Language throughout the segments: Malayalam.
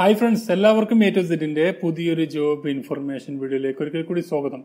ഹായ് ഫ്രണ്ട്സ് എല്ലാവർക്കും എ ടു സെറ്റിന്റെ പുതിയൊരു ജോബ് ഇൻഫർമേഷൻ വീഡിയോയിലേക്ക് ഒരിക്കൽ കൂടി സ്വാഗതം.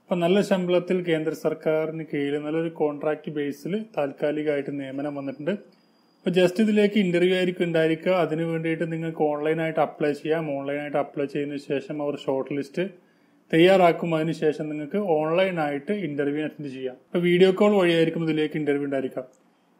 അപ്പൊ നല്ല ശമ്പളത്തിൽ കേന്ദ്ര സർക്കാരിന് കീഴിൽ നല്ലൊരു കോൺട്രാക്ട് ബേസിൽ താൽക്കാലികമായിട്ട് നിയമനം വന്നിട്ടുണ്ട്. അപ്പൊ ജസ്റ്റ് ഇതിലേക്ക് ഇന്റർവ്യൂ ആയിരിക്കും ഉണ്ടായിരിക്കുക. അതിന് വേണ്ടിയിട്ട് നിങ്ങൾക്ക് ഓൺലൈനായിട്ട് അപ്ലൈ ചെയ്യാം. ഓൺലൈനായിട്ട് അപ്ലൈ ചെയ്തതിനു ശേഷം അവർ ഷോർട്ട് ലിസ്റ്റ് തയ്യാറാക്കും. അതിന് ശേഷം നിങ്ങൾക്ക് ഓൺലൈനായിട്ട് ഇന്റർവ്യൂ അറ്റൻഡ് ചെയ്യാം. അപ്പോൾ വീഡിയോ കോൾ വഴിയായിരിക്കും ഇതിലേക്ക് ഇന്റർവ്യൂ ഉണ്ടായിരിക്കാം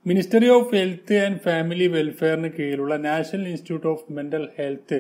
Ministry of Health and Family വെൽഫെയറിന് കീഴിലുള്ള National Institute of Mental Health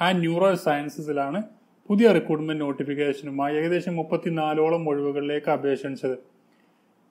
and Neuro സയൻസസിലാണ് പുതിയ റിക്രൂട്ട്മെന്റ് നോട്ടിഫിക്കേഷനുമായി ഏകദേശം മുപ്പത്തിനാലോളം ഒഴിവുകളിലേക്ക് അപേക്ഷിച്ചത്.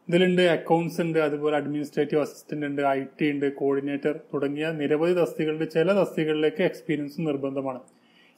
ഇതിലുണ്ട് അക്കൗണ്ട്സ് ഉണ്ട് അതുപോലെ അഡ്മിനിസ്ട്രേറ്റീവ് അസിസ്റ്റന്റ് ഉണ്ട് ഐ ടി ഉണ്ട് കോർഡിനേറ്റർ തുടങ്ങിയ നിരവധി തസ്തികളുടെ ചില തസ്തികളിലേക്ക് എക്സ്പീരിയൻസ് നിർബന്ധമാണ്.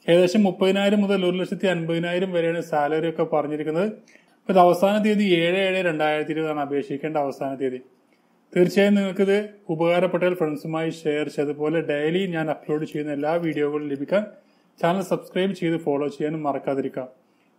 ഏകദേശം മുപ്പതിനായിരം മുതൽ ഒരു ലക്ഷത്തി അൻപതിനായിരം വരെയാണ് സാലറി ഒക്കെ പറഞ്ഞിരിക്കുന്നത്. അപ്പോൾ അവസാന തീയതി ഏഴ് ഏഴ് രണ്ടായിരത്തി ഇരുപതാണ് അപേക്ഷിക്കേണ്ട അവസാന തീയതി. തീർച്ചയായും നിങ്ങൾക്കിത് ഉപകാരപ്പെട്ടാൽ ഫ്രണ്ട്സുമായി ഷെയർ ചെയ്ത് അതുപോലെ ഡെയിലി ഞാൻ അപ്ലോഡ് ചെയ്യുന്ന എല്ലാ വീഡിയോകളും ലഭിക്കാൻ ചാനൽ സബ്സ്ക്രൈബ് ചെയ്ത് ഫോളോ ചെയ്യാനും മറക്കാതിരിക്കാം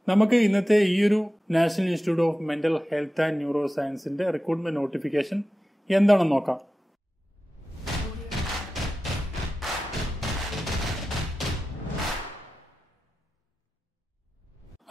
നമുക്ക് ഇന്നത്തെ ഈ ഒരു National Institute of Mental Health and Neuro സയൻസിന്റെ റിക്രൂട്ട്മെന്റ് നോട്ടിഫിക്കേഷൻ എന്താണെന്ന് നോക്കാം.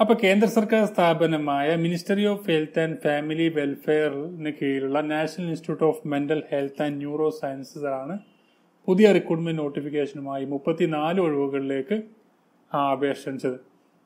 അപ്പൊ കേന്ദ്ര സർക്കാർ സ്ഥാപനമായ Ministry of Health and Family വെൽഫെയറിന് കീഴിലുള്ള National Institute of Mental Health and Neuro Sciences ആണ് പുതിയ റിക്രൂട്ട്മെന്റ് നോട്ടിഫിക്കേഷനുമായി മുപ്പത്തിനാല് ഒഴിവുകളിലേക്ക് അപേക്ഷിച്ചത്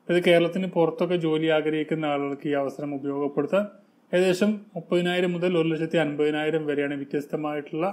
ഇത് കേരളത്തിന് പുറത്തൊക്കെ ജോലി ആഗ്രഹിക്കുന്ന ആളുകൾക്ക് ഈ അവസരം ഉപയോഗപ്പെടുത്താൻ ഏകദേശം മുപ്പതിനായിരം മുതൽ ഒരു ലക്ഷത്തി അൻപതിനായിരം വരെയാണ് വ്യത്യസ്തമായിട്ടുള്ള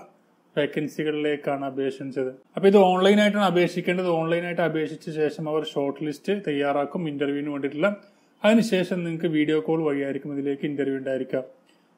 വേക്കൻസികളിലേക്കാണ് അപേക്ഷിച്ചത്. അപ്പൊ ഇത് ഓൺലൈനായിട്ടാണ് അപേക്ഷിക്കേണ്ടത്. ഓൺലൈനായിട്ട് അപേക്ഷിച്ച ശേഷം അവർ ഷോർട്ട് ലിസ്റ്റ് തയ്യാറാക്കും ഇന്റർവ്യൂവിന് വേണ്ടിയിട്ടുള്ള. അതിനുശേഷം നിങ്ങൾക്ക് വീഡിയോ കോൾ വഴിയായിരിക്കും ഇതിലേക്ക് ഇന്റർവ്യൂ ഉണ്ടായിരിക്കുക.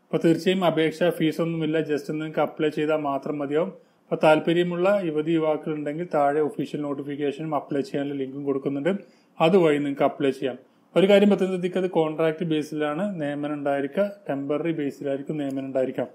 അപ്പൊ തീർച്ചയായും അപേക്ഷ ഫീസൊന്നുമില്ല ജസ്റ്റ് നിങ്ങൾക്ക് അപ്ലൈ ചെയ്താൽ മാത്രം മതിയാവും. അപ്പൊ താല്പര്യമുള്ള യുവതി യുവാക്കൾ ഉണ്ടെങ്കിൽ താഴെ ഒഫീഷ്യൽ നോട്ടിഫിക്കേഷനും അപ്ലൈ ചെയ്യാനുള്ള ലിങ്കും കൊടുക്കുന്നുണ്ട്. അതുവഴി നിങ്ങൾക്ക് അപ്ലൈ ചെയ്യാം. ഒരു കാര്യം പത്തനംതിട്ടയ്ക്ക് അത് കോൺട്രാക്ട് ബേസിലാണ് നിയമനം ഉണ്ടായിരിക്കുക. ടെമ്പററി ബേസിലായിരിക്കും നിയമനം ഉണ്ടായിരിക്കാം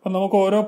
അപ്പൊ നമുക്ക് ഓരോ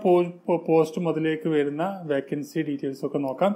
പോസ്റ്റും അതിലേക്ക് വരുന്ന വേക്കൻസി ഡീറ്റെയിൽസ് ഒക്കെ നോക്കാം.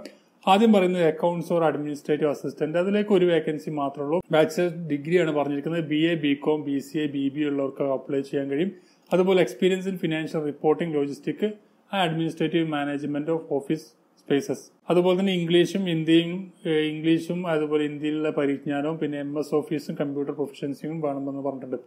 ആദ്യം പറയുന്നത് അക്കൗണ്ട്സ് ഓർ അഡ്മിനിസ്ട്രേറ്റീവ് അസിസ്റ്റന്റ് അതിലേക്ക് ഒരു വേക്കൻസി മാത്രമേ ഉള്ളൂ ബാച്ചലർ ഡിഗ്രിയാണ് പറഞ്ഞിരിക്കുന്നത്. B A B com B C A B B ഉള്ളവർക്ക് അപ്ലൈ ചെയ്യാൻ കഴിയും. അതുപോലെ experience in financial reporting logistic administrative management of office spaces അതുപോലെ തന്നെ ഇംഗ്ലീഷും ഹിന്ദിയും ഇംഗ്ലീഷും അതുപോലെ ഹിന്ദിയിലുള്ള പരിജ്ഞാനവും പിന്നെ എം എസ് ഓഫീസും കമ്പ്യൂട്ടർ പ്രൊഫഷൻസിയും വേണമെന്ന് പറഞ്ഞിട്ടുണ്ട്.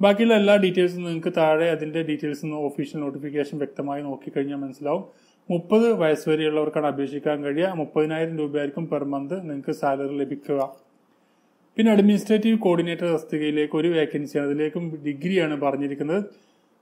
ബാക്കിയുള്ള എല്ലാ ഡീറ്റെയിൽസും നിങ്ങൾക്ക് താഴെ അതിന്റെ ഡീറ്റെയിൽസ് ഒഫീഷ്യൽ നോട്ടിഫിക്കേഷൻ വ്യക്തമായി നോക്കിക്കഴിഞ്ഞാൽ മനസ്സിലാവും. മുപ്പത് വയസ്സ് വരെയുള്ളവർക്കാണ് അപേക്ഷിക്കാൻ കഴിയുക. മുപ്പതിനായിരം രൂപയായിരിക്കും പെർ മന്ത് നിങ്ങൾക്ക് സാലറി ലഭിക്കുക. പിന്നെ അഡ്മിനിസ്ട്രേറ്റീവ് കോർഡിനേറ്റർ തസ്തികയിലേക്ക് ഒരു വേക്കൻസിയാണ് അതിലേക്കും ഡിഗ്രിയാണ് പറഞ്ഞിരിക്കുന്നത്.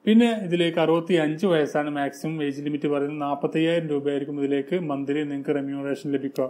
പിന്നെ ഇതിലേക്ക് അറുപത്തി അഞ്ച് വയസ്സാണ് മാക്സിമം ഏജ് ലിമിറ്റ് പറയുന്നത്. നാൽപ്പത്തി അയ്യായിരം രൂപയായിരിക്കും ഇതിലേക്ക് മന്ത്ലി നിങ്ങൾക്ക് റെമ്യൂണറേഷൻ ലഭിക്കുക.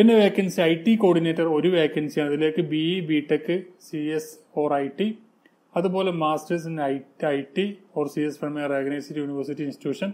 പിന്നെ വേക്കൻസി ഐ ടി കോർഡിനേറ്റർ ഒരു വേക്കൻസിയാണ് അതിലേക്ക് B E B tech C S or I T അതുപോലെ masters in I I T or C S from a university institution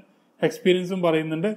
എക്സ്പീരിയൻസും പറയുന്നുണ്ട്.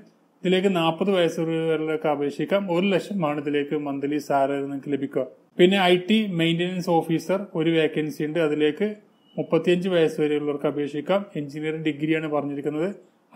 ഇതിലേക്ക് നാൽപ്പത് വയസ്സ് വരെയൊക്കെ അപേക്ഷിക്കാം. ഒരു ലക്ഷമാണ് ഇതിലേക്ക് മന്ത്ലി സാലറി നിങ്ങൾക്ക് ലഭിക്കുക. പിന്നെ ഐ ടി മെയിന്റനൻസ് ഓഫീസർ ഒരു വേക്കൻസി ഉണ്ട്. അതിലേക്ക് മുപ്പത്തിയഞ്ച് വയസ്സ് വരെയുള്ളവർക്ക് അപേക്ഷിക്കാം എഞ്ചിനീയറിംഗ് ഡിഗ്രിയാണ് പറഞ്ഞിരിക്കുന്നത്.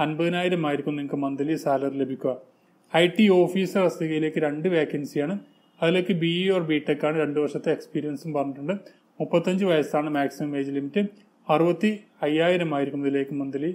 അൻപതിനായിരം ആയിരിക്കും നിങ്ങൾക്ക് മന്ത്ലി സാലറി ലഭിക്കുക. ഐ ടി ഓഫീസർ തസ്തികയിലേക്ക് രണ്ട് വേക്കൻസിയാണ് അതിലേക്ക് B E or B tech ആണ് രണ്ട് വർഷത്തെ എക്സ്പീരിയൻസും പറഞ്ഞിട്ടുണ്ട്. മുപ്പത്തഞ്ച് വയസ്സാണ് മാക്സിമം ഏജ് ലിമിറ്റ് അറുപത്തി അയ്യായിരം ആയിരിക്കും ഇതിലേക്ക് മന്ത്ലി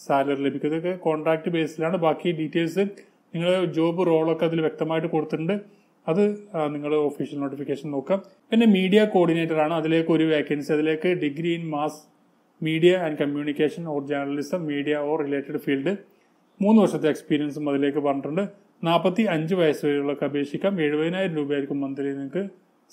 സാലറി ലഭിക്കും ഇതൊക്കെ കോൺട്രാക്ട് ബേസിലാണ് ബാക്കി ഡീറ്റെയിൽസ് നിങ്ങൾ ജോബ് റോളൊക്കെ അതിൽ വ്യക്തമായിട്ട് കൊടുത്തിട്ടുണ്ട്. അത് നിങ്ങൾ ഒഫീഷ്യൽ നോട്ടിഫിക്കേഷൻ നോക്കാം. പിന്നെ മീഡിയ കോർഡിനേറ്റർ ആണ്. അതിലേക്ക് ഒരു വേക്കൻസി അതിലേക്ക് degree in mass media and communication or journalism media or related field മൂന്ന് വർഷത്തെ എക്സ്പീരിയൻസും അതിലേക്ക് പറഞ്ഞിട്ടുണ്ട്. നാൽപ്പത്തി അഞ്ച് വയസ്സ് വരെയുള്ള അപേക്ഷിക്കാം. എഴുപതിനായിരം രൂപയായിരിക്കും മന്ത്ലി നിങ്ങൾക്ക്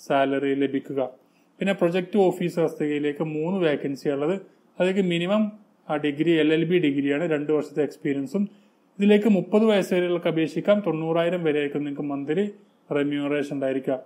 സാലറി ലഭിക്കുക. പിന്നെ പ്രൊജക്ട് ഓഫീസർ തസ്തികയിലേക്ക് മൂന്ന് വേക്കൻസി ഉള്ളത്. അതിലേക്ക് minimum degree L L B ഡിഗ്രിയാണ് രണ്ട് വർഷത്തെ എക്സ്പീരിയൻസും ഇതിലേക്ക് മുപ്പത് വയസ്സ് വരെയുള്ള അപേക്ഷിക്കാം. തൊണ്ണൂറായിരം വരെയായിരിക്കും നിങ്ങൾക്ക് മന്ത്ലി റെമ്യൂറേഷൻ ഉണ്ടായിരിക്കുക.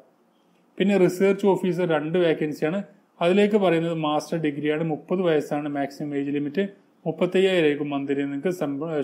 പിന്നെ റിസർച്ച് ഓഫീസർ രണ്ട് വേക്കൻസിയാണ് അതിലേക്ക് പറയുന്നത് മാസ്റ്റർ ഡിഗ്രിയാണ് മുപ്പത് വയസ്സാണ് മാക്സിമം ഏജ് ലിമിറ്റ് മുപ്പത്തയ്യായിരം മന്ത്ലി നിങ്ങൾക്ക്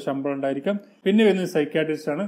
ശമ്പളം ഉണ്ടായിരിക്കാം. പിന്നെ വരുന്നത് സൈക്കാട്രിസ്റ്റ് ആണ്.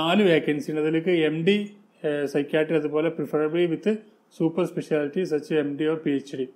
നാല് വേക്കൻസി ഉണ്ട്. അതിലേക്ക് എം ഡി സൈക്കാട്രി അതുപോലെ preferably with super speciality such M D or P H D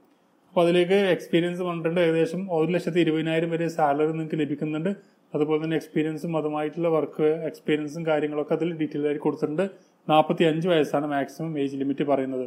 അപ്പോൾ അതിലേക്ക് എക്സ്പീരിയൻസ് പറഞ്ഞിട്ടുണ്ട് ഏകദേശം ഒരു ലക്ഷത്തി ഇരുപതിനായിരം വരെ സാലറി നിങ്ങൾക്ക് ലഭിക്കുന്നുണ്ട്. അതുപോലെ തന്നെ എക്സ്പീരിയൻസും അതുമായിട്ടുള്ള വർക്ക് എക്സ്പീരിയൻസും കാര്യങ്ങളൊക്കെ അതിൽ ഡീറ്റെയിൽ ആയി കൊടുത്തിട്ടുണ്ട്. നാൽപ്പത്തി അഞ്ച് വയസ്സാണ് മാക്സിമം ഏജ് ലിമിറ്റ് പറയുന്നത്.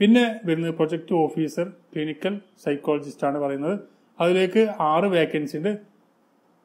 പിന്നെ വരുന്നത് പ്രൊജക്ട് ഓഫീസർ ക്ലിനിക്കൽ സൈക്കോളജിസ്റ്റ് ആണ് പറയുന്നത്. അതിലേക്ക് ആറ് വേക്കൻസി ഉണ്ട്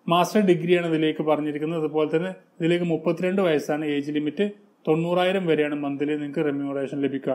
മാസ്റ്റർ ഡിഗ്രിയാണ് ഇതിലേക്ക് പറഞ്ഞിരിക്കുന്നത്. അതുപോലെ തന്നെ ഇതിലേക്ക് മുപ്പത്തിരണ്ട് വയസ്സാണ് ഏജ് ലിമിറ്റ് തൊണ്ണൂറായിരം വരെയാണ് മന്ത്ലി നിങ്ങൾക്ക് റെമ്യൂണറേഷൻ ലഭിക്കുക.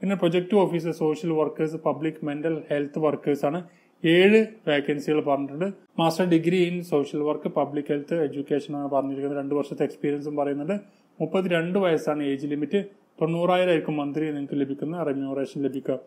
പിന്നെ project officer social workers public mental health workers ആണ് ഏഴ് വേക്കൻസികൾ പറഞ്ഞിട്ടുണ്ട്. Master degree in social work public health education ആണ് പറഞ്ഞിരിക്കുന്നത്. രണ്ട് വർഷത്തെ എക്സ്പീരിയൻസും പറയുന്നുണ്ട്. മുപ്പത്തിരണ്ട് വയസ്സാണ് ഏജ് ലിമിറ്റ് തൊണ്ണൂറായിരം ആയിരിക്കും മന്ത്ലി നിങ്ങൾക്ക് ലഭിക്കുന്ന റെമ്യൂണറേഷൻ ലഭിക്കുക.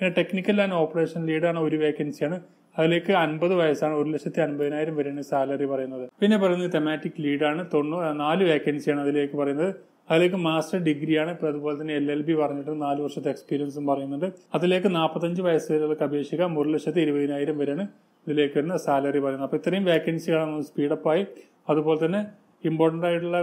പിന്നെ ടെക്നിക്കൽ ആൻഡ് ഓപ്പറേഷൻ ലീഡാണ് ഒരു വേക്കൻസിയാണ് അതിലേക്ക് അൻപത് വയസ്സാണ് ഒരു ലക്ഷത്തി അൻപതിനായിരം വരെയാണ് സാലറി പറയുന്നത്. പിന്നെ പറയുന്നത് തെമാറ്റിക് ലീഡാണ് തൊണ്ണൂറ് നാല് വേക്കൻസിയാണ് അതിലേക്ക് പറയുന്നത്. അതിലേക്ക് മാസ്റ്റർ ഡിഗ്രിയാണ് ഇപ്പൊ അതുപോലെ തന്നെ എൽ എൽ ബി പറഞ്ഞിട്ട് നാല് വർഷത്തെ എക്സ്പീരിയൻസും പറയുന്നുണ്ട്. അതിലേക്ക് നാൽപ്പത്തഞ്ച് വയസ്സുകാർക്ക് അപേക്ഷിക്കാം. ഒരു ലക്ഷത്തി ഇരുപതിനായിരം വരെയാണ് ഇതിലേക്ക് വരുന്ന സാലറി പറയുന്നത്. അപ്പോൾ ഇത്രയും വേക്കൻസികളാണ് സ്പീഡപ്പായി അതുപോലെ തന്നെ ഇമ്പോർട്ടന്റ് ആയിട്ടുള്ള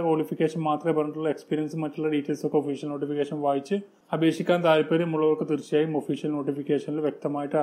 ക്വാളിഫിക്കേഷൻ മാത്രമേ പറഞ്ഞിട്ടുള്ള. എക്സ്പീരിയൻസ് മറ്റുള്ള ഡീറ്റെയിൽസ് ഒക്കെ ഒഫീഷ്യൽ നോട്ടിഫിക്കേഷൻ വായിച്ച് അപേക്ഷിക്കാൻ താല്പര്യമുള്ളവർക്ക് തീർച്ചയായും ഒഫീഷ്യൽ നോട്ടിഫിക്കേഷനിൽ വ്യക്തമായിട്ട്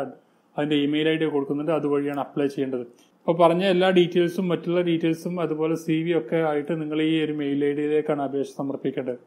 അതിന്റെ ഇമെയിൽ ഐ ഡി കൊടുക്കുന്നുണ്ട്. അതുവഴിയാണ് അപ്ലൈ ചെയ്യേണ്ടത്. അപ്പോൾ പറഞ്ഞ എല്ലാ ഡീറ്റെയിൽസും മറ്റുള്ള ഡീറ്റെയിൽസും അതുപോലെ സി വി ഒക്കെ ആയിട്ട് നിങ്ങൾ ഈ ഒരു മെയിൽ ഐ ഡിയിലേക്കാണ് അപേക്ഷ സമർപ്പിക്കേണ്ടത്.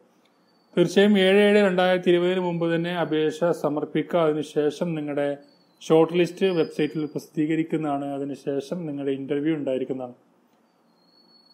തീർച്ചയായും ഏഴ് ഏഴ് രണ്ടായിരത്തി ഇരുപതിന് മുമ്പ് തന്നെ അപേക്ഷ സമർപ്പിക്കുക. അതിനുശേഷം നിങ്ങളുടെ ഷോർട്ട് ലിസ്റ്റ് വെബ്സൈറ്റിൽ പ്രസിദ്ധീകരിക്കുന്നതാണ്. അതിനുശേഷം നിങ്ങളുടെ ഇന്റർവ്യൂ ഉണ്ടായിരിക്കുന്നതാണ്.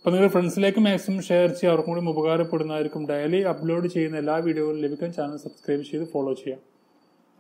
അപ്പോൾ നിങ്ങൾ ഫ്രണ്ട്സിലേക്ക് മാക്സിമം ഷെയർ ചെയ്യുക അവർക്കും കൂടി ഉപകാരപ്പെടുന്നതായിരിക്കും ഡയലി അപ്ലോഡ് ചെയ്യുന്ന എല്ലാ വീഡിയോകളും ലഭിക്കാൻ ചാനൽ സബ്സ്ക്രൈബ് ചെയ്ത് ഫോളോ ചെയ്യാം.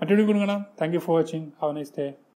മറ്റൊരു കാണാം. Thank you for watching have nice day